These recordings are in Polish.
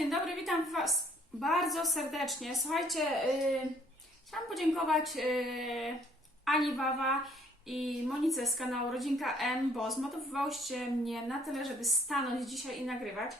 dzień dobry, witam Was bardzo serdecznie. Słuchajcie, yy, chciałam podziękować yy, Ani Wawa i Monice z kanału Rodzinka M, bo zmotywowałyście mnie na tyle, żeby stanąć dzisiaj i nagrywać,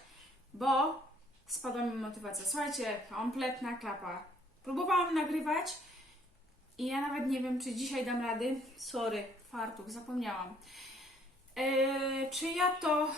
bo spadła mi motywacja. Słuchajcie, kompletna klapa. Próbowałam nagrywać i ja nawet nie wiem, czy dzisiaj dam rady. Sorry, fartuch, zapomniałam. Yy, czy ja to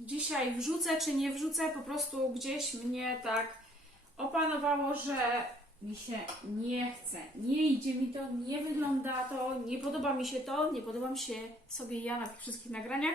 dzisiaj wrzucę, czy nie wrzucę, po prostu gdzieś mnie tak opanowało, że mi się nie chce, nie idzie mi to, nie wygląda to, nie podoba mi się to, nie podoba mi się sobie ja na tych wszystkich nagraniach.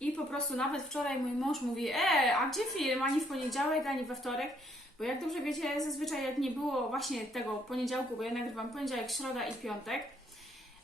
I po prostu nawet wczoraj mój mąż mówi, e, a gdzie film, ani w poniedziałek, ani we wtorek, bo jak dobrze wiecie, zazwyczaj jak nie było właśnie tego poniedziałku, bo ja nagrywam poniedziałek, środa i piątek,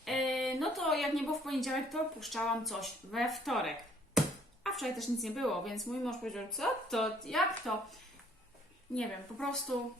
e, no to jak nie było w poniedziałek, to puszczałam coś we wtorek. A wczoraj też nic nie było, więc mój mąż powiedział, co to, jak to? Nie wiem, po prostu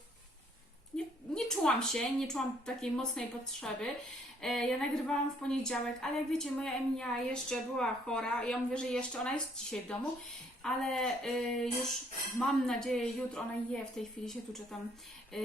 nie, nie czułam się, nie czułam takiej mocnej potrzeby. E, ja nagrywałam w poniedziałek, ale jak wiecie, moja Emilia jeszcze była chora. Ja mówię, że jeszcze ona jest dzisiaj w domu, ale e, już mam nadzieję, jutro ona je, w tej chwili się tucze tam e,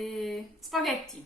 spaghetti.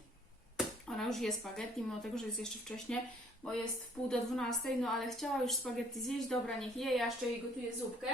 Ona już je spaghetti, mimo tego, że jest jeszcze wcześnie, bo jest w pół do 12, no ale chciała już spaghetti zjeść. Dobra, niech je, ja jeszcze jej gotuję zupkę.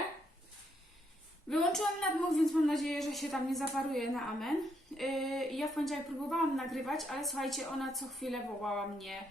Wyłączyłam nadmuch, więc mam nadzieję, że się tam nie zaparuje na amen. Yy, ja w poniedziałek próbowałam nagrywać, ale słuchajcie, ona co chwilę wołała mnie.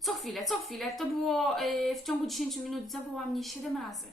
Co chwilę, co chwilę. To było yy, w ciągu 10 minut, zawołała mnie 7 razy.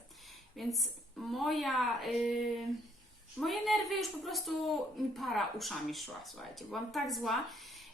Więc moja. Yy, moje nerwy już po prostu mi para uszami szła, słuchajcie. Byłam tak zła.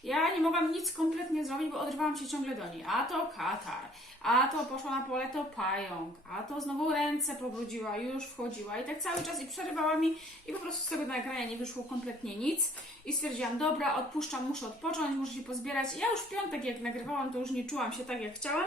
Ja nie mogłam nic kompletnie zrobić, bo odrywałam się ciągle do niej. A to katar, a to poszła na pole, to pająk, a to znowu ręce pobrudziła, już wchodziła. I tak cały czas i przerywała mi i po prostu z tego nagrania nie wyszło kompletnie nic. I stwierdziłam, dobra, odpuszczam, muszę odpocząć, muszę się pozbierać. Ja już w piątek jak nagrywałam, to już nie czułam się tak jak chciałam.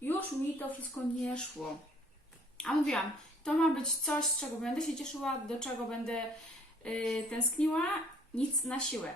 Już mi to wszystko nie szło. A mówiłam, to ma być coś, z czego będę się cieszyła, do czego będę yy, tęskniła, nic na siłę.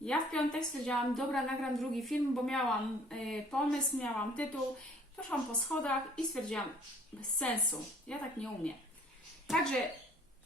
Ja w piątek stwierdziłam, dobra, nagram drugi film, bo miałam y, pomysł, miałam tytuł, poszłam po schodach i stwierdziłam, bez sensu, ja tak nie umiem. Także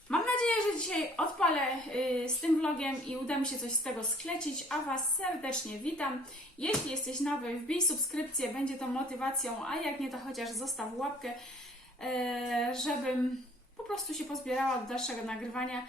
mam nadzieję, że dzisiaj odpalę y, z tym vlogiem i uda mi się coś z tego sklecić, a Was serdecznie witam. Jeśli jesteś nowy, wbij subskrypcję, będzie to motywacją, a jak nie, to chociaż zostaw łapkę, y, żebym po prostu się pozbierała do dalszego nagrywania.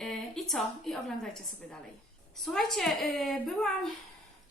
Y, I co? I oglądajcie sobie dalej. Słuchajcie, yy, byłam,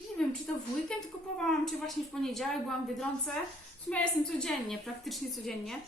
nie wiem, czy to w weekend kupowałam, czy właśnie w poniedziałek byłam w Biedronce. W sumie ja jestem codziennie, praktycznie codziennie.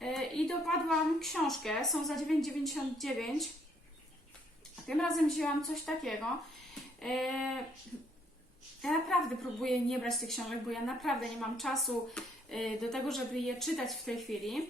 Yy, I dopadłam książkę, są za 9,99. A tym razem wzięłam coś takiego. Yy, ja naprawdę próbuję nie brać tych książek, bo ja naprawdę nie mam czasu do tego, żeby je czytać w tej chwili.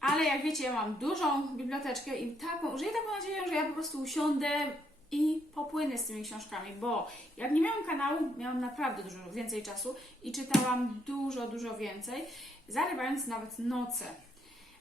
Ale jak wiecie, ja mam dużą biblioteczkę i taką, żyję taką nadzieją, że ja po prostu usiądę i popłynę z tymi książkami, bo jak nie miałam kanału, miałam naprawdę dużo więcej czasu i czytałam dużo, dużo więcej, zarywając nawet noce.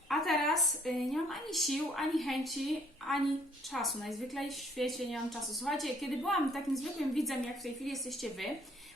A teraz y, nie mam ani sił, ani chęci, ani czasu. Najzwyklej w świecie nie mam czasu. Słuchajcie, kiedy byłam takim zwykłym widzem, jak w tej chwili jesteście Wy,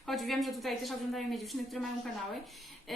choć wiem, że tutaj też oglądają mnie dziewczyny, które mają kanały, y,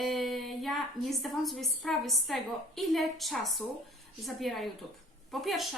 ja nie zdawałam sobie sprawy z tego, ile czasu zabiera YouTube. Po pierwsze,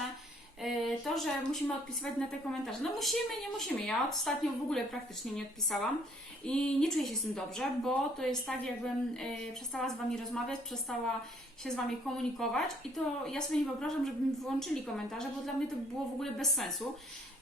to, że musimy odpisywać na te komentarze. No musimy, nie musimy. Ja ostatnio w ogóle praktycznie nie odpisałam i nie czuję się z tym dobrze, bo to jest tak, jakbym y, przestała z Wami rozmawiać, przestała się z Wami komunikować i to ja sobie nie wyobrażam, żeby mi wyłączyli komentarze, bo dla mnie to by było w ogóle bez sensu.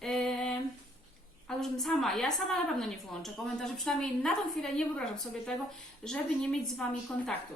Y, ale żebym sama, ja sama na pewno nie wyłączę komentarzy, przynajmniej na tą chwilę nie wyobrażam sobie tego, żeby nie mieć z Wami kontaktu.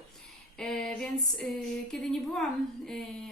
E, Więc y, kiedy nie byłam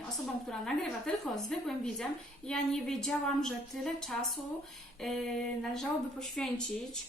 y, osobą, która nagrywa, tylko zwykłym widzem, ja nie wiedziałam, że tyle czasu y, należałoby poświęcić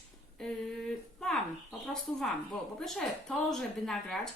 Wam, po prostu Wam. Bo po pierwsze, to, żeby nagrać,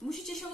musicie się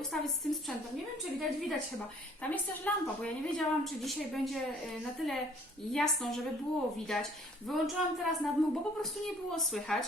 ustawić z tym sprzętem. Nie wiem, czy widać, widać chyba. Tam jest też lampa, bo ja nie wiedziałam, czy dzisiaj będzie na tyle jasno, żeby było widać. Wyłączyłam teraz nadmuch, bo po prostu nie było słychać.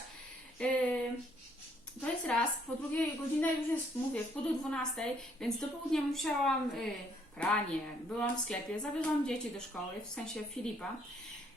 To jest raz. Po drugie, godzina już jest, mówię, w pół do 12, więc do południa musiałam y, pranie, byłam w sklepie, zabierzałam dzieci do szkoły, w sensie Filipa.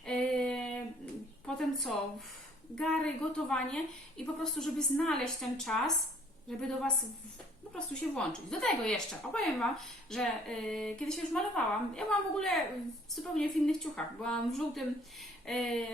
Y, potem co? Gary, gotowanie i po prostu, żeby znaleźć ten czas, żeby do Was w- no, prostu się włączyć. Do tego jeszcze opowiem Wam, że y, kiedy się już malowałam, ja byłam w ogóle zupełnie w innych ciuchach. Byłam w żółtym, y,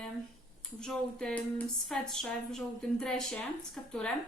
w żółtym swetrze, w żółtym dresie z kapturem.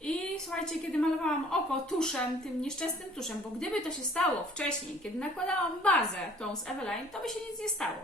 I słuchajcie, kiedy malowałam oko tuszem, tym nieszczęsnym tuszem, bo gdyby to się stało wcześniej, kiedy nakładałam bazę tą z Eveline, to by się nic nie stało.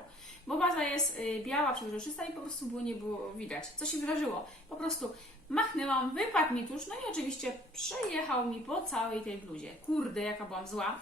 Bo baza jest y, biała, przezroczysta i po prostu było nie było widać. Co się wydarzyło? Po prostu machnęłam, wypadł mi tusz, no i oczywiście przejechał mi po całej tej bluzie. Kurde, jaka byłam zła,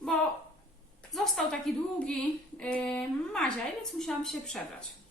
bo został taki długi yy, więc musiałam się przebrać.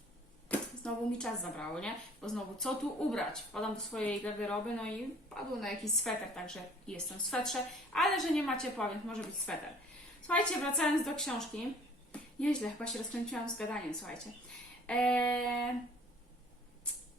Znowu mi czas zabrało, nie? Bo znowu co tu ubrać? Wpadam do swojej garderoby, no i padło na jakiś sweter, także jestem w swetrze, ale że nie ma ciepła, więc może być sweter. Słuchajcie, wracając do książki, nieźle, chyba się rozkręciłam z gadaniem, słuchajcie. Eee,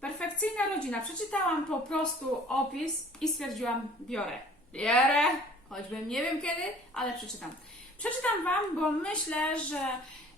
perfekcyjna rodzina. Przeczytałam po prostu opis i stwierdziłam, biorę. Biorę, choćbym nie wiem kiedy, ale przeczytam. Przeczytam Wam, bo myślę, że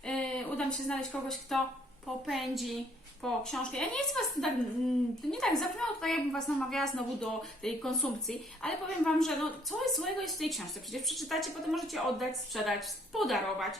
yy, uda mi się znaleźć kogoś, kto popędzi po książkę. Ja nie chcę Was tak, mm, nie tak zabrzmiało tutaj, jakbym Was namawiała znowu do tej konsumpcji, ale powiem Wam, że no, co jest złego jest w tej książce. Przecież przeczytacie, potem możecie oddać, sprzedać, podarować.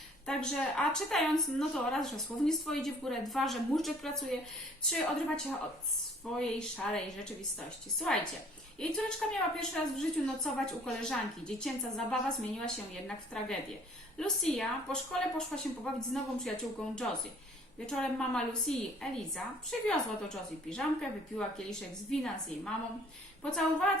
Także, a czytając, no to raz, że słownictwo idzie w górę, dwa, że móżdżek pracuje, trzy, odrywa cię od swojej szarej rzeczywistości. Słuchajcie, jej córeczka miała pierwszy raz w życiu nocować u koleżanki. Dziecięca zabawa zmieniła się jednak w tragedię. Lucia po szkole poszła się pobawić z nową przyjaciółką Josie. Wieczorem mama Lucii, Eliza, przywiozła do Josie piżamkę, wypiła kieliszek z wina z jej mamą, pocałowała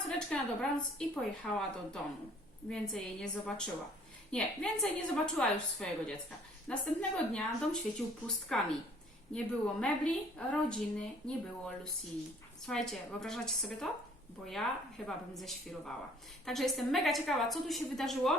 córeczkę na dobranoc i pojechała do domu. Więcej jej nie zobaczyła. Nie, więcej nie zobaczyła już swojego dziecka. Następnego dnia dom świecił pustkami. Nie było mebli, rodziny, nie było Lucii. Słuchajcie, wyobrażacie sobie to? Bo ja chyba bym ześwirowała. Także jestem mega ciekawa, co tu się wydarzyło.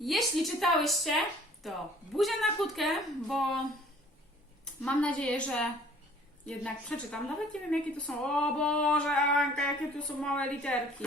Jeśli czytałyście, to buzia na kłódkę, bo mam nadzieję, że jednak przeczytam. Nawet nie wiem, jakie to są. O Boże, Anka, jakie tu są małe literki.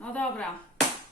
No dobra,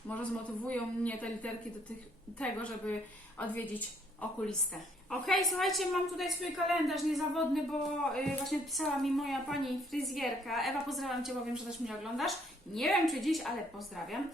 może zmotywują mnie te literki do tych, tego, żeby odwiedzić okulistę. Okej, słuchajcie, mam tutaj swój kalendarz niezawodny, bo y, właśnie pisała mi moja pani fryzjerka. Ewa, pozdrawiam Cię, bo wiem, że też mnie oglądasz. Nie wiem, czy dziś, ale pozdrawiam.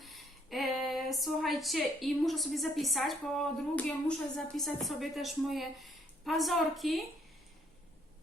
E, słuchajcie, i muszę sobie zapisać. Po drugie, muszę zapisać sobie też moje pazorki.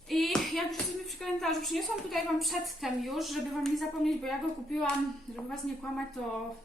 I jak już jesteśmy przy kalendarzu, przyniosłam tutaj Wam przedtem już, żeby Wam nie zapomnieć, bo ja go kupiłam, żeby Was nie kłamać, to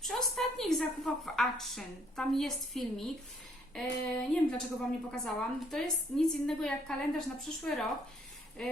przy ostatnich zakupach w Action. Tam jest filmik. E, nie wiem dlaczego Wam nie pokazałam. To jest nic innego jak kalendarz na przyszły rok. E,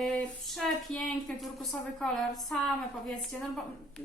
przepiękny turkusowy kolor, same powiedzcie, no bo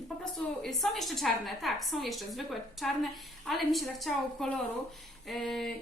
po prostu są jeszcze czarne, tak, są jeszcze zwykłe czarne, ale mi się tak chciało koloru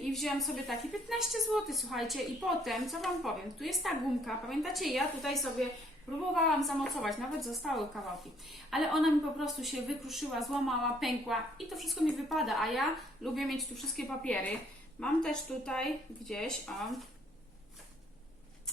i wzięłam sobie taki 15 zł, słuchajcie, i potem, co Wam powiem, tu jest ta gumka, pamiętacie, ja tutaj sobie próbowałam zamocować, nawet zostały kawałki, ale ona mi po prostu się wykruszyła, złamała, pękła i to wszystko mi wypada, a ja lubię mieć tu wszystkie papiery. Mam też tutaj gdzieś, o,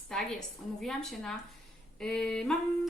tak jest, umówiłam się na. Yy, mam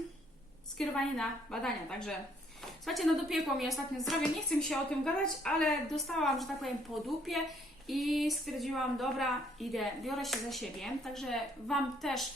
skierowanie na badania, także. Słuchajcie, no dopiekło mi ostatnio zdrowie. Nie chcę mi się o tym gadać, ale dostałam, że tak powiem, po dupie i stwierdziłam, dobra, idę, biorę się za siebie. Także Wam też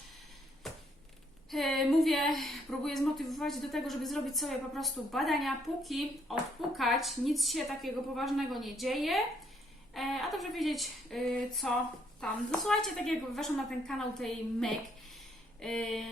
yy, mówię, próbuję zmotywować do tego, żeby zrobić sobie po prostu badania, póki odpukać, nic się takiego poważnego nie dzieje. E, a dobrze wiedzieć, y, co tam. No, słuchajcie, tak jak weszłam na ten kanał tej Meg, y,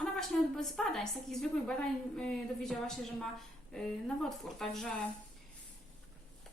ona właśnie z badań, z takich zwykłych badań y, dowiedziała się, że ma y, nowotwór, także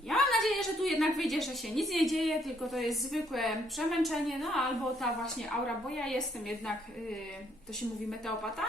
ja mam nadzieję, że tu jednak wyjdzie, że się nic nie dzieje, tylko to jest zwykłe przemęczenie, no albo ta właśnie aura, bo ja jestem jednak, y, to się mówi meteopata,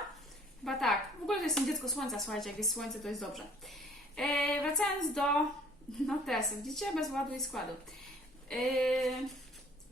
chyba tak, w ogóle to jestem dziecko słońca, słuchajcie, jak jest słońce, to jest dobrze. E, wracając do notesów, widzicie, bez ładu i składu. Yy,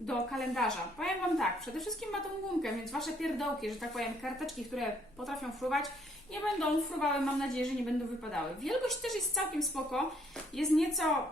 do kalendarza. Powiem Wam tak, przede wszystkim ma tą gumkę, więc Wasze pierdołki, że tak powiem, karteczki, które potrafią fruwać, nie będą fruwały, mam nadzieję, że nie będą wypadały. Wielkość też jest całkiem spoko, jest nieco,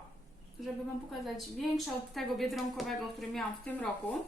żeby Wam pokazać, większa od tego biedronkowego, który miałam w tym roku.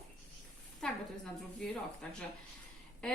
Tak, bo to jest na drugi rok, także. Yy,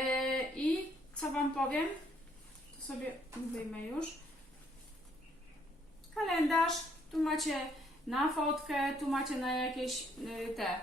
I co Wam powiem, to sobie wyjmę już kalendarz, tu macie na fotkę, tu macie na jakieś y, te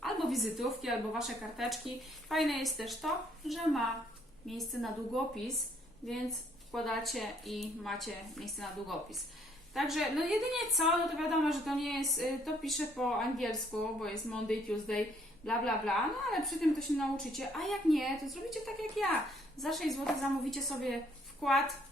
albo wizytówki, albo wasze karteczki. Fajne jest też to, że ma miejsce na długopis, więc wkładacie i macie miejsce na długopis. Także, no jedynie co, no to wiadomo, że to nie jest, y, to piszę po angielsku, bo jest Monday, Tuesday, bla bla bla, no ale przy tym to się nauczycie, a jak nie, to zrobicie tak jak ja. Za 6 zł zamówicie sobie wkład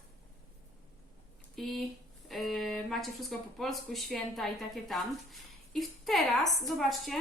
i y, macie wszystko po polsku, święta i takie tam. I teraz, zobaczcie,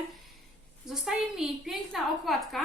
zostaje mi piękna okładka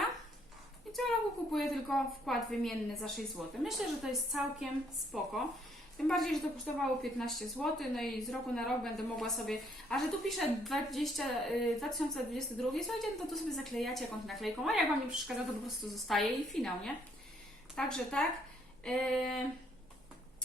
i co roku kupuję tylko wkład wymienny za 6 zł. Myślę, że to jest całkiem spoko. Tym bardziej, że to kosztowało 15 zł, no i z roku na rok będę mogła sobie. A że tu piszę 20, y, 2022, słuchajcie, no to tu sobie zaklejacie jakąś naklejką, a jak Wam nie przeszkadza, to po prostu zostaje i finał, nie? Także tak. y,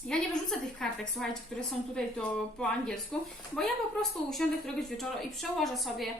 ja nie wyrzucę tych kartek, słuchajcie, które są tutaj to po angielsku, bo ja po prostu usiądę któregoś wieczoru i przełożę sobie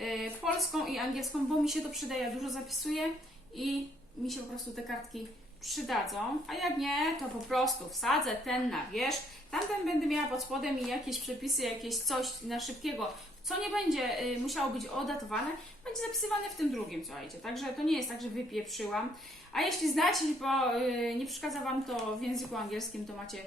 y, polską i angielską, bo mi się to przydaje, ja dużo zapisuję i mi się po prostu te kartki przydadzą, a jak nie, to po prostu wsadzę ten na wierzch, tamten będę miała pod spodem i jakieś przepisy, jakieś coś na szybkiego, co nie będzie y, musiało być odatowane, będzie zapisywane w tym drugim, słuchajcie. Także to nie jest tak, że wypieprzyłam. A jeśli znacie, bo y, nie przeszkadza Wam to w języku angielskim, to macie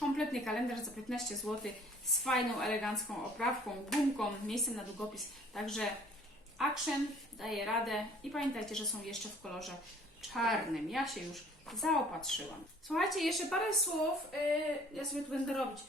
kompletny kalendarz za 15 zł z fajną, elegancką oprawką, gumką, miejscem na długopis. Także Action daje radę i pamiętajcie, że są jeszcze w kolorze czarnym. Ja się już zaopatrzyłam. Słuchajcie, jeszcze parę słów, yy, ja sobie tu będę robić,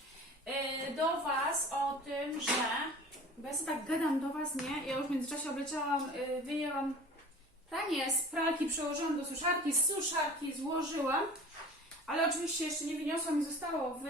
yy, do Was o tym, że, bo ja sobie tak gadam do Was, nie? Ja już w międzyczasie obleciałam, yy, wyjęłam pranie z pralki, przełożyłam do suszarki, z suszarki złożyłam, ale oczywiście jeszcze nie wyniosłam i zostało w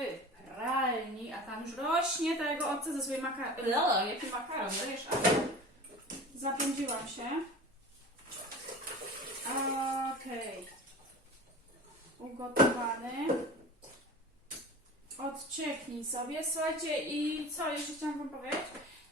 pralni, a tam już rośnie tego owca ze swojej makaron. Jaki makaron, wiesz, zapędziłam się. Okej. Ugotowany. Odcieknij sobie. Słuchajcie, i co jeszcze chciałam Wam powiedzieć?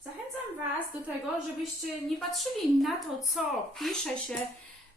Zachęcam Was do tego, żebyście nie patrzyli na to, co pisze się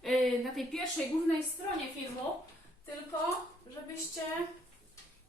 y, na tej pierwszej, głównej stronie filmu, tylko żebyście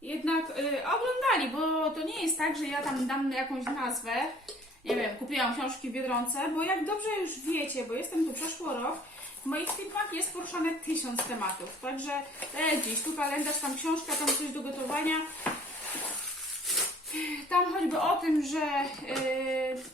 jednak y, oglądali, bo to nie jest tak, że ja tam dam jakąś nazwę. Nie wiem, kupiłam książki w Biedronce, bo jak dobrze już wiecie, bo jestem tu przeszło rok, w moich filmach jest poruszane tysiąc tematów. Także e, gdzieś tu kalendarz, tam książka, tam coś do gotowania. Tam choćby o tym, że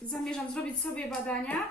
y, zamierzam zrobić sobie badania.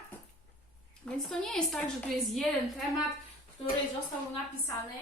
Więc to nie jest tak, że tu jest jeden temat, który został napisany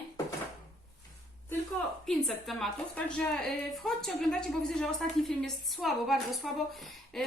tylko 500 tematów, także y, wchodźcie, oglądajcie, bo widzę, że ostatni film jest słabo, bardzo słabo. Y,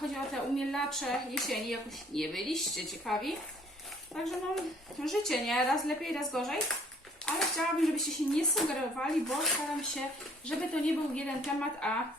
chodzi o te umielacze jesieni, jakoś nie byliście ciekawi. Także no, życie, nie? Raz lepiej, raz gorzej. Ale chciałabym, żebyście się nie sugerowali, bo staram się, żeby to nie był jeden temat, a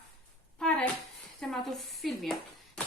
parę tematów w filmie.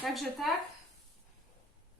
Także tak,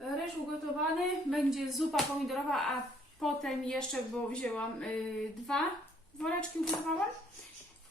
ryż ugotowany, będzie zupa pomidorowa, a potem jeszcze, bo wzięłam y, dwa woreczki ugotowałam,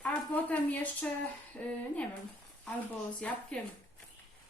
a potem jeszcze, y, nie wiem, albo z jabłkiem,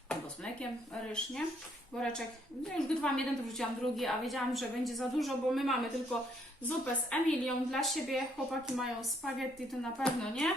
albo z mlekiem ryż, nie? Woreczek, no już gotowałam jeden, to wrzuciłam drugi, a wiedziałam, że będzie za dużo, bo my mamy tylko zupę z Emilią dla siebie, chłopaki mają spaghetti, to na pewno nie.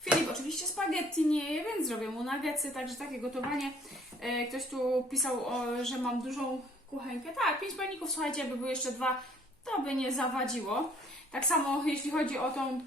Filip oczywiście spaghetti nie je, więc zrobię mu nuggetsy, także takie gotowanie. E, Ktoś tu pisał, że mam dużą kuchenkę. Tak, pięć paników, słuchajcie, jakby były jeszcze dwa, to by nie zawadziło. Tak samo jeśli chodzi o tą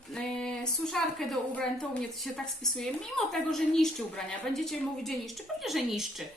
e, suszarkę do ubrań, to u mnie to się tak spisuje, mimo tego, że niszczy ubrania. Będziecie mówić, że niszczy, pewnie, że niszczy.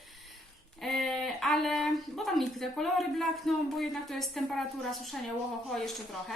E, ale, bo tam mi te kolory blakną, bo jednak to jest temperatura suszenia, łohoho, jeszcze trochę.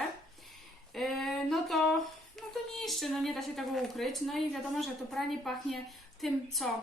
E, no to, no to niszczy, no nie da się tego ukryć. No i wiadomo, że to pranie pachnie tym, co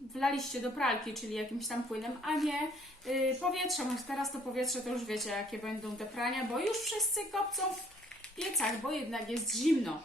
wlaliście do pralki, czyli jakimś tam płynem, a nie yy, powietrzem. Teraz to powietrze to już wiecie, jakie będą te prania, bo już wszyscy kopcą w piecach, bo jednak jest zimno.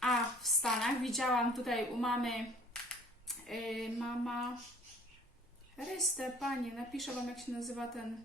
A w Stanach widziałam tutaj u mamy yy, mama Rystę, panie, napiszę wam jak się nazywa ten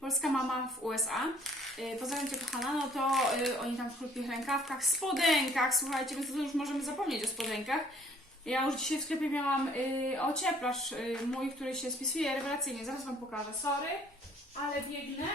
Polska mama w USA. Yy, Pozdrawiam Cię kochana, no to yy, oni tam w krótkich rękawkach, spodenkach, słuchajcie, więc to już możemy zapomnieć o spodenkach. Ja już dzisiaj w sklepie miałam yy, ocieplacz yy, mój, który się spisuje rewelacyjnie. Zaraz Wam pokażę, sorry, ale biegnę.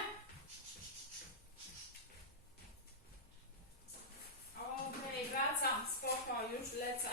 Okej, wracam, spoko, już lecę.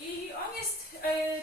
I on jest,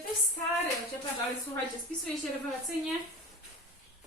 to jest stary ocieplacz, ale słuchajcie, spisuje się rewelacyjnie.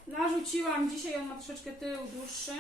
Narzuciłam dzisiaj, on ma troszeczkę tył dłuższy.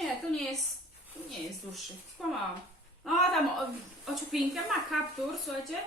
Nie, to nie jest, nie jest dłuższy. Kłamałam. No a tam o, ociupinkę ma kaptur, słuchajcie.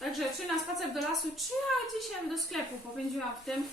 Także czy na spacer do lasu, czy ja dzisiaj do sklepu popędziłam w tym.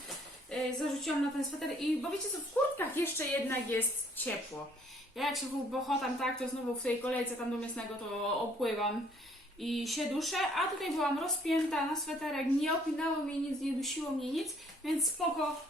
Yy, zarzuciłam na ten sweter i bo wiecie co, w kurtkach jeszcze jednak jest ciepło. Ja jak się bochotam tak, to znowu w tej kolejce tam do mięsnego to opływam i się duszę, a tutaj byłam rozpięta na sweterek, nie opinało mnie nic, nie dusiło mnie nic, więc spoko.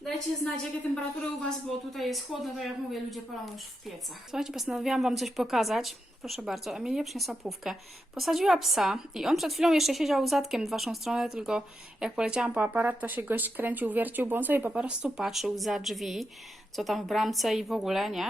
Dajcie znać, jakie temperatury u Was, bo tutaj jest chłodno, tak jak mówię, ludzie palą już w piecach. Słuchajcie, postanowiłam Wam coś pokazać. Proszę bardzo, Emilia przyniosła płówkę. Posadziła psa i on przed chwilą jeszcze siedział zadkiem w Waszą stronę, tylko jak poleciałam po aparat, to się gość kręcił, wiercił, bo on sobie po prostu patrzył za drzwi, co tam w bramce i w ogóle, nie?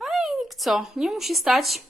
A i co, nie musi stać.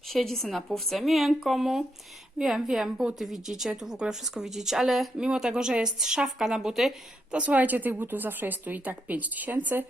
Siedzi sobie na półce miękko mu. Wiem, wiem, buty widzicie, tu w ogóle wszystko widzicie, ale mimo tego, że jest szafka na buty, to słuchajcie, tych butów zawsze jest tu i tak 5 tysięcy.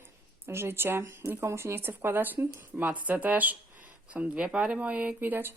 Życie, nikomu się nie chce wkładać, matce też. Są dwie pary moje, jak widać.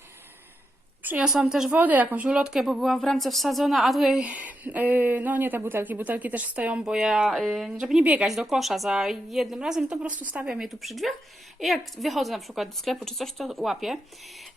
Przyniosłam też wodę, jakąś ulotkę, bo była w ramce wsadzona, a tutaj, yy, no nie te butelki, butelki też stoją, bo ja, yy, żeby nie biegać do kosza za jednym razem, to po prostu stawiam je tu przy drzwiach i jak wychodzę na przykład do sklepu czy coś, to łapię.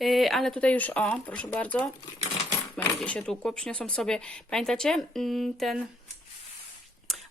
Yy, ale tutaj już, o, proszę bardzo, będzie się tłukło, przyniosłam sobie, pamiętacie, mm, ten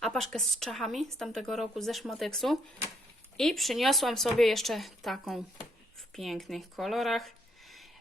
apaszkę z czachami z tamtego roku ze Szmoteksu i przyniosłam sobie jeszcze taką pięknych kolorach.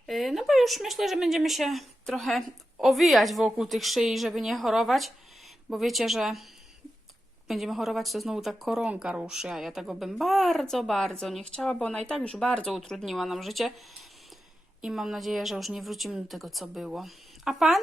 Yy, No bo już myślę, że będziemy się trochę owijać wokół tych szyi, żeby nie chorować, bo wiecie, że będziemy chorować, to znowu ta koronka ruszy, a ja tego bym bardzo, bardzo nie chciała, bo ona i tak już bardzo utrudniła nam życie i mam nadzieję, że już nie wrócimy do tego, co było. A pan?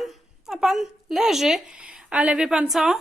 A pan leży, ale wie pan co?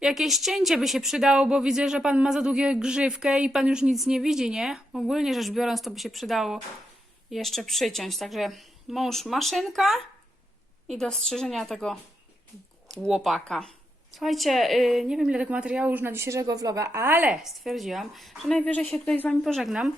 Jakieś cięcie by się przydało, bo widzę, że pan ma za długie grzywkę i pan już nic nie widzi, nie? Ogólnie rzecz biorąc, to by się przydało jeszcze przyciąć. Także mąż maszynka i do strzyżenia tego chłopaka. Słuchajcie, yy, nie wiem ile tego materiału już na dzisiejszego vloga, ale stwierdziłam, że najwyżej się tutaj z Wami pożegnam.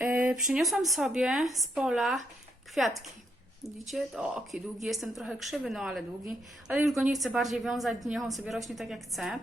Yy, przyniosłam sobie z pola kwiatki. Widzicie? To oki długi, jestem trochę krzywy, no ale długi. Ale już go nie chcę bardziej wiązać, niech on sobie rośnie tak jak chce.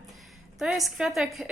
To jest kwiatek, yy,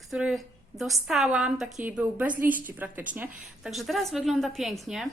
który dostałam, taki był bez liści praktycznie. Także teraz wygląda pięknie,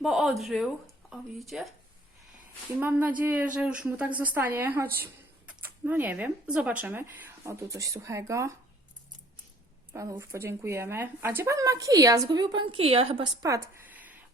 bo odżył. O, widzicie? I mam nadzieję, że już mu tak zostanie, choć no nie wiem, zobaczymy. O, tu coś suchego. Już podziękujemy. A gdzie pan ma kija? Zgubił pan kija, chyba spadł.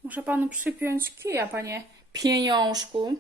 Muszę panu przypiąć kija, panie pieniążku.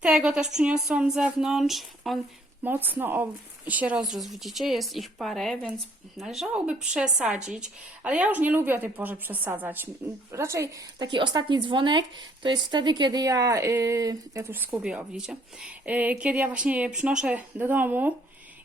Tego też przyniosłam z zewnątrz. On mocno się rozrósł, widzicie? Jest ich parę, więc należałoby przesadzić. Ale ja już nie lubię o tej porze przesadzać. Raczej taki ostatni dzwonek to jest wtedy, kiedy ja... Yy, ja tu skubię, o widzicie? Yy, kiedy ja właśnie je przynoszę do domu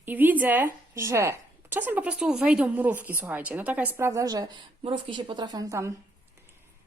i widzę, że czasem po prostu wejdą mrówki, słuchajcie. No taka jest prawda, że mrówki się potrafią tam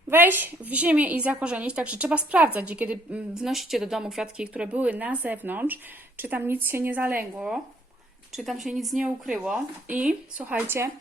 wejść w ziemię i zakorzenić, także trzeba sprawdzać, kiedy mm, wnosicie do domu kwiatki, które były na zewnątrz, czy tam nic się nie zalęgło, czy tam się nic nie ukryło. I słuchajcie,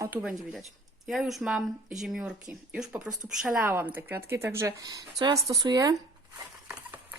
o tu będzie widać. Ja już mam ziemiórki, już po prostu przelałam te kwiatki, także co ja stosuję?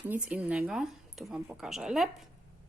Nic innego. Tu Wam pokażę lep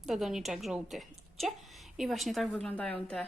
do doniczek żółty. Widzicie? I właśnie tak wyglądają te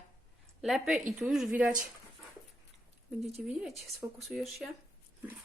lepy i tu już widać Będziecie widzieć? Sfokusujesz się?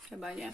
Chyba nie.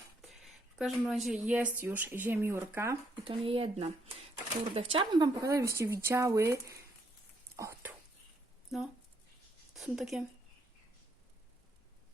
W każdym razie jest już ziemiórka i to nie jedna. Kurde, chciałabym Wam pokazać, byście widziały. O, tu. No. To są takie.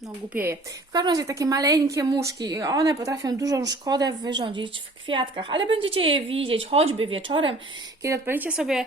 No, głupieje. W każdym razie takie maleńkie muszki. One potrafią dużą szkodę wyrządzić w kwiatkach, ale będziecie je widzieć choćby wieczorem, kiedy odpalicie sobie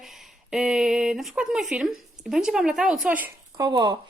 yy, na przykład mój film i będzie Wam latało coś koło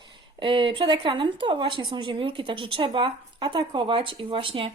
przed ekranem, to właśnie są ziemiórki, także trzeba atakować i właśnie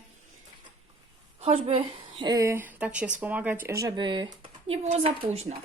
choćby yy, tak się wspomagać, żeby nie było za późno.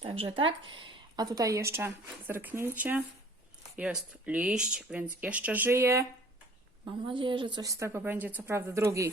Także tak. A tutaj jeszcze zerknijcie. Jest liść, więc jeszcze żyje. Mam nadzieję, że coś z tego będzie. Co prawda drugi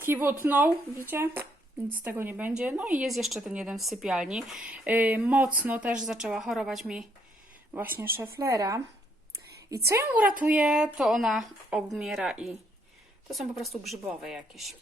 kiwutnął, widzicie? Nic z tego nie będzie. No i jest jeszcze ten jeden w sypialni. Yy, mocno też zaczęła chorować mi właśnie szeflera. I co ją uratuje, to ona obmiera i to są po prostu grzybowe jakieś.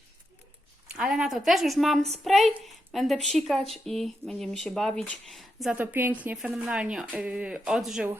Ale na to też już mam spray, będę psikać i będziemy się bawić. Za to pięknie, fenomenalnie yy, odżył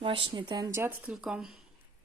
właśnie ten dziad, tylko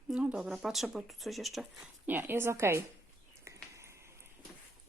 No dobra, patrzę, bo tu coś jeszcze... Nie, jest ok.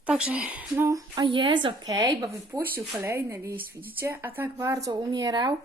Także, no, a jest ok, bo wypuścił kolejny liść, widzicie? A tak bardzo umierał.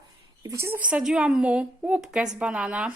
I wiecie co, wsadziłam mu łupkę z banana.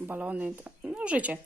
Balony, no życie.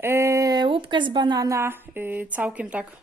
E, łupkę z banana, y, całkiem tak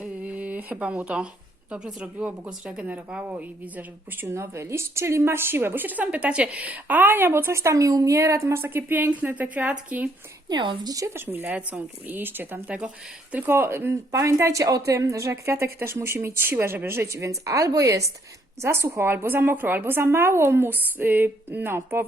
Yy, chyba mu to dobrze zrobiło, bo go zregenerowało i widzę, że wypuścił nowy liść, czyli ma siłę. Bo się czasem pytacie, Ania, bo coś tam mi umiera, ty masz takie piękne te kwiatki. Nie, on widzicie, też mi lecą, tu liście, tamtego. Tylko mm, pamiętajcie o tym, że kwiatek też musi mieć siłę, żeby żyć, więc albo jest za sucho, albo za mokro, albo za mało mu y, no, po,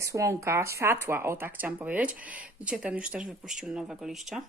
słonka, światła, o tak chciałam powiedzieć. Widzicie, ten już też wypuścił nowego liścia.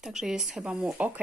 Także jest chyba mu ok.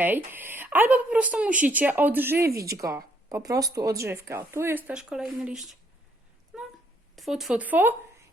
Albo po prostu musicie odżywić go. Po prostu odżywkę. O, tu jest też kolejny liść. No, tfu, tfu, tfu.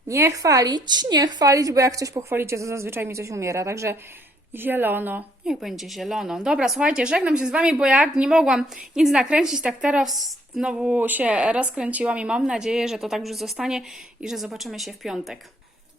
Nie chwalić, nie chwalić, bo jak coś pochwalicie, to zazwyczaj mi coś umiera. Także zielono, niech będzie zielono. Dobra, słuchajcie, żegnam się z Wami, bo jak nie mogłam nic nakręcić, tak teraz znowu się rozkręciłam i mam nadzieję, że to tak już zostanie i że zobaczymy się w piątek.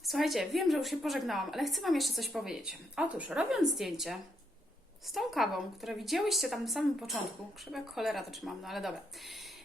Słuchajcie, wiem, że już się pożegnałam, ale chcę Wam jeszcze coś powiedzieć. Otóż, robiąc zdjęcie z tą kawą, które widziałyście tam na samym początku, krzywe jak cholera to trzymam, no ale dobra.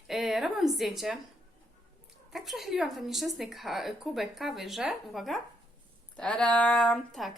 Yy, robiąc zdjęcie, tak przechyliłam ten nieszczęsny ka- kubek kawy, że, uwaga, tada, tak,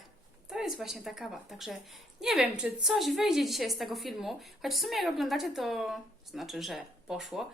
to jest właśnie ta kawa. Także nie wiem, czy coś wyjdzie dzisiaj z tego filmu, choć w sumie jak oglądacie, to znaczy, że poszło.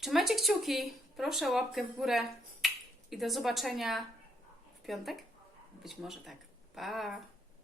Trzymajcie kciuki, proszę łapkę w górę i do zobaczenia w piątek? Być może tak. Pa!